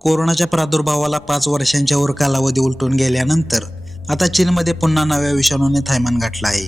कोरोनाच्या प्रादुर्भावाला पाच वर्षांच्या वर कालावधी उलटून गेल्यानंतर आता चीनमध्ये पुन्हा नव्या विषाणूने थैमान गाठला आहे.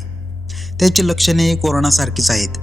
त्याची लक्षणेही कोरोनासारखीच आहेत.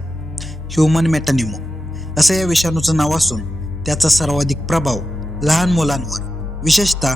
ह्युमन मेटॅनिमो असं या विषाणूचं नाव असून त्याचा सर्वाधिक प्रभाव लहान मुलांवर विशेषतः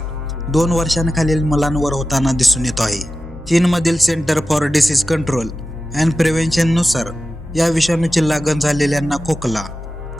दोन वर्षांखालील मुलांवर होताना दिसून येतो आहे. चीनमधील centre for disease control and प्रिव्हेन्शननुसार या विषाणूची लागण झालेल्यांना खोकला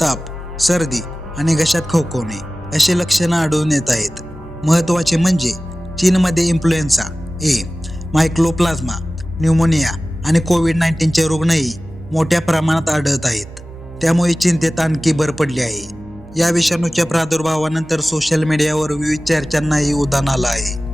ताप सर्दी आणि घशात खवखवणे असे लक्षणं आढळून येत आहेत. महत्त्वाचे म्हणजे चीनमध्ये इन्फ्लुएन्झा ए मायक्लोप्लाझ्मा न्यूमोनिया आणि कोविड नाईन्टीनचे रुग्णही मोठ्या प्रमाणात आढळत आहेत. त्यामुळे चिंतेत आणखी भर पडली आहे. या विषाणूच्या प्रादुर्भावानंतर सोशल मीडियावर विविध चर्चांनाही उधाण आलं आहे.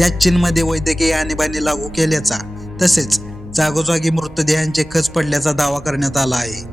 या चीनमध्ये वैद्यकीय आणीबाणी लागू केल्याचा तसेच जागोजागी मृतदेहांचे खच पडल्याचा दावा करण्यात आला आहे.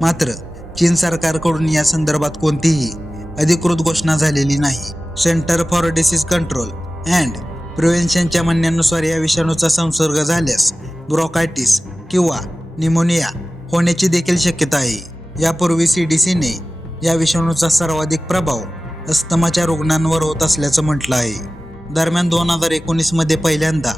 मात्र चीन सरकारकडून या संदर्भात कोणतीही अधिकृत घोषणा झालेली नाही. Centre for disease control and प्रिव्हेन्शनच्या म्हणण्यानुसार या विषाणूचा संसर्ग झाल्यास ब्रोकायटिस किंवा निमोनिया होण्याची देखील शक्यता आहे. यापूर्वी सी डी सीने या विषाणूचा सर्वाधिक प्रभाव अस्थमाच्या रुग्णांवर होत असल्याचं म्हटलं आहे. दरम्यान दोन हजार एकोणीसमध्ये पहिल्यांदा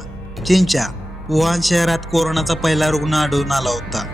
चीनच्या वुहान शहरात कोरोनाचा पहिला रुग्ण आढळून आला होता.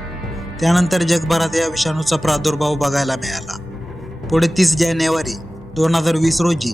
त्यानंतर जगभरात या विषाणूचा प्रादुर्भाव बघायला मिळाला. पुढे तीस जानेवारी दोन हजार वीस रोजी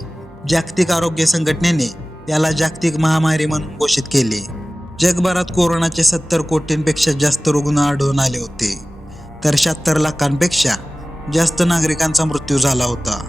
जागतिक आरोग्य संघटनेने याला जागतिक महामारी म्हणून घोषित केले. जगभरात कोरोनाचे सत्तर कोटींपेक्षा जास्त रुग्ण आढळून आले होते. तर शहात्तर लाखांपेक्षा जास्त नागरिकांचा मृत्यू झाला होता.